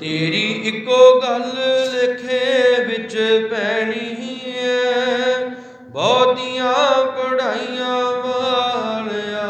ਤੇਰੀ ਇੱਕੋ ਗੱਲ ਲਿਖੇ ਵਿੱਚ ਪੈਣੀ ਐ। ਬਹੁਤੀਆਂ ਪੜਾਈਆਂ ਵਾਲਿਆ,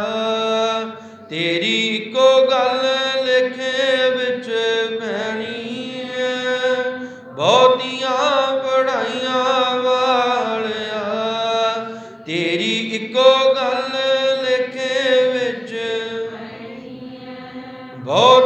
ਤੇਰੀ ਇੱਕੋ ਗੱਲ ਲਿਖੇ ਵਿੱਚ ਪੈਣੀ ਐ। ਬਹੁਤੀਆਂ ਪੜਾਈਆਂ ਵਾਲਿਆ, ਤੇਰੀ ਇੱਕੋ ਗੱਲ ਲਿਖੇ ਵਿੱਚ ਬਹੁਤੀਆਂ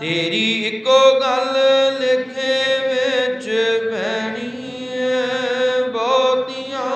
ਤੇਰੀ ਇੱਕੋ ਗੱਲ ਲਿਖੇ ਵਿੱਚ ਪੈਣੀ ਐ ਬਹੁਤੀਆਂ।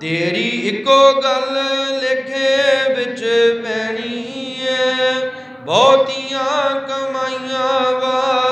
ਤੇਰੀ ਇੱਕੋ ਗੱਲ ਲਿਖੇ ਵਿੱਚ ਪੈਣੀ ਐ ਬਹੁਤੀਆਂ ਕਮਾਈਆਂ ਵਾ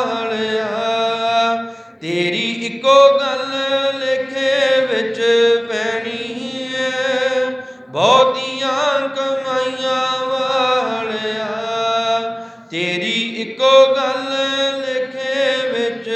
ਇੱਕੋ ਗੱਲ ਲਿਖੇ ਵਿੱਚ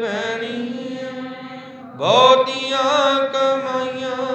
ਪੈਣੀ ਬਹੁਤੀਆਂ ਕਮਾਈਆਂ।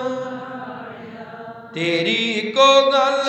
ਤੇਰੀ ਇੱਕੋ ਗੱਲ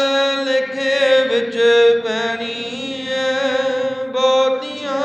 ਲਿਖੇ ਵਿੱਚ ਪੈਣੀ ਬਹੁਤੀਆਂ।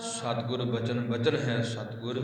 ਸਤਿਗੁਰ ਬਚਨ ਬਚਨ ਹੈ ਸਤਿਗੁਰ,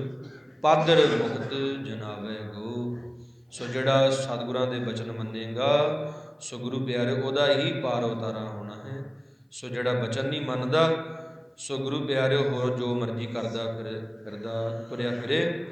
ਪਾਦਰ ਮੁਕਤ ਜਨਾਵੇ ਗੋ ਸੋ ਜਿਹੜਾ ਸਤਿਗੁਰਾਂ ਦੇ ਬਚਨ ਮੰਨੇਗਾ, ਸੋ ਗੁਰੂ ਪਿਆਰੇ, ਉਹਦਾ ਹੀ ਪਾਰ ਉਤਾਰਾ ਹੋਣਾ ਹੈ। ਸੋ ਜਿਹੜਾ ਬਚਨ ਨਹੀਂ ਮੰਨਦਾ, ਸੋ ਗੁਰੂ ਪਿਆਰੇ, ਹੋਰ ਜੋ ਮਰਜ਼ੀ ਕਰਦਾ ਫਿਰ, ਫਿਰਦਾ, ਤੁਰਿਆ ਫਿਰੇ,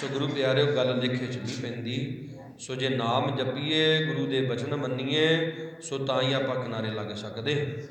ਸੋ ਗੁਰੂ ਪਿਆਰੇ ਗੱਲ ਲਿਖੇ ਚ ਨਹੀਂ ਪੈਂਦੀ। ਸੋ ਜੇ ਨਾਮ ਜਪੀਏ, ਗੁਰੂ ਦੇ ਬਚਨ ਮੰਨੀਏ, ਸੋ ਤਾਂ ਹੀ ਆਪਾਂ ਕਿਨਾਰੇ ਲੱਗ ਸਕਦੇ।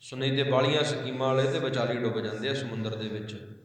ਸੋ ਨਹੀਂ ਤੇ ਬਾਲੀਆਂ ਸਕੀਮਾਂ ਵਾਲੇ ਤੇ ਵਿਚਾਲੀ ਡੁੱਬ ਜਾਂਦੇ ਆ ਸਮੁੰਦਰ ਦੇ ਵਿੱਚ।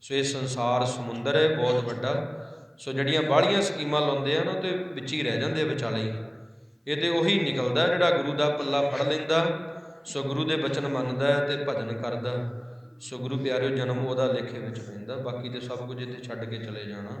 ਸੋ ਇਹ ਸੰਸਾਰ ਸਮੁੰਦਰ ਹੈ, ਬਹੁਤ ਵੱਡਾ। ਸੋ ਜਿਹੜੀਆਂ ਬਾਲੀਆਂ ਸਕੀਮਾਂ ਲਾਉਂਦੇ ਆ ਨਾ ਤੇ ਵਿੱਚ ਹੀ ਰਹਿ ਜਾਂਦੇ ਆ ਵਿਚਾਲੇ ਹੀ। ਇਹ ਤੇ ਉਹੀ ਨਿਕਲਦਾ ਜਿਹੜਾ ਗੁਰੂ ਦਾ ਪੱਲਾ ਫੜ ਲੈਂਦਾ ਸੋ ਗੁਰੂ ਦੇ ਬਚਨ ਮੰਨਦਾ ਹੈ ਤੇ ਭਜਨ ਕਰਦਾ। ਸੋ ਗੁਰੂ ਪਿਆਰਿਓ ਜਨਮ ਉਹਦਾ ਲੇਖੇ ਵਿੱਚ ਪੈਂਦਾ ਬਾਕੀ ਤੇ ਸਭ ਕੁਝ ਇੱਥੇ ਛੱਡ ਕੇ ਚਲੇ ਜਾਣਾ।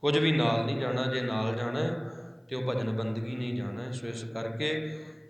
ਕੁਝ ਵੀ ਨਾਲ ਨਹੀਂ ਜਾਣਾ ਜੇ ਨਾਲ ਜਾਣਾ ਹੈ, ਤੇ ਉਹ ਭਜਨ ਬੰਦਗੀ ਨਹੀਂ ਜਾਣਾ। ਸੋ ਇਸ ਕਰਕੇ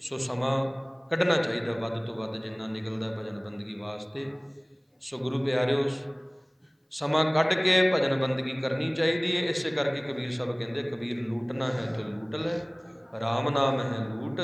ਸੋ ਸਮਾਂ ਕੱਢਣਾ ਚਾਹੀਦਾ ਵੱਧ ਤੋਂ ਵੱਧ ਜਿੰਨਾ ਨਿਕਲਦਾ ਭਜਨ ਬੰਦਗੀ ਵਾਸਤੇ। ਸੋ ਗੁਰੂ ਪਿਆਰਿਓ ਸਮਾਂ ਕੱਢ ਕੇ ਭਜਨ ਬੰਦਗੀ ਕਰਨੀ ਚਾਹੀਦੀ ਹੈ ਇਸੇ ਕਰਕੇ ਕਬੀਰ ਸਾਹਿਬ ਕਹਿੰਦੇ ਕਬੀਰ ਲੂਟਣਾ ਹੈ ਤੇ ਲੂਟ ਲੈ, ਰਾਮ ਨਾਮ ਹੈ ਲੂਟ,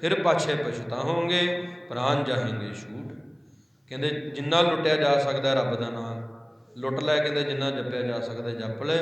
ਫਿਰ ਪਾਛੇ ਪਛਤਾਹੋਗੇ ਪ੍ਰਾਨ ਜਾਹੇਂਗੇ ਛੂਟ। ਕਹਿੰਦੇ ਜਿੰਨਾ ਲੁੱਟਿਆ ਜਾ ਸਕਦਾ ਰੱਬ ਦਾ ਨਾਮ, ਲੁੱਟ ਲੈ ਕਹਿੰਦੇ, ਜਿੰਨਾ ਜਪਿਆ ਜਾ ਸਕਦਾ ਹੈ ਜਪ ਲੈ।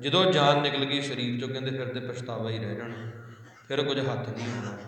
ਜਦੋਂ ਜਾਨ ਨਿਕਲ ਗਈ ਸਰੀਰ ਚੋਂ ਕਹਿੰਦੇ ਫਿਰ ਤੇ ਪਛਤਾਵਾ ਹੀ ਰਹਿ ਜਾਣਾ, ਫਿਰ ਕੁਝ ਹੱਥ ਨਹੀਂ ਹੋਣਾ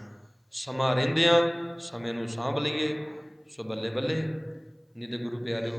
ਸਮਾਂ ਰਹਿੰਦਿਆਂ ਸਮੇਂ ਨੂੰ ਸਾਂਭ ਲਈਏ, ਸੋ ਬੱਲੇ ਬੱਲੇ। ਨਹੀਂ ਤੇ ਗੁਰੂ ਪਿਆਰਿਓ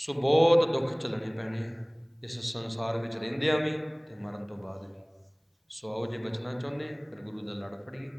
ਸੋ ਬਹੁਤ ਦੁੱਖ ਝੱਲਣੇ ਪੈਣੇ ਆ, ਇਸ ਸੰਸਾਰ ਵਿੱਚ ਰਹਿੰਦਿਆਂ ਵੀ ਤੇ ਮਰਨ ਤੋਂ ਬਾਅਦ ਵੀ। ਸੋ ਆਓ ਜੇ ਬਚਣਾ ਚਾਹੁੰਦੇ ਆ ਫਿਰ ਗੁਰੂ ਦਾ ਲੜ ਫੜੀਏ,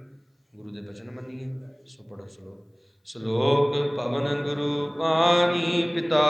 ਗੁਰੂ ਦੇ ਬਚਨ ਮੰਨੀਏ, ਸੋ ਪੜੋ ਸ਼ਲੋਕ। ਸ਼ਲੋਕ ਪਵਨ ਗੁਰੂ ਪਾਣੀ ਪਿਤਾ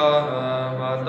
ਮਾਤਾ